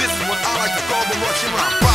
This is what I like to call the Russian rock.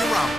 around.